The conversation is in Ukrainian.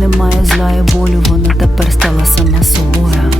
Немає зла і болю, вона тепер стала сама собою.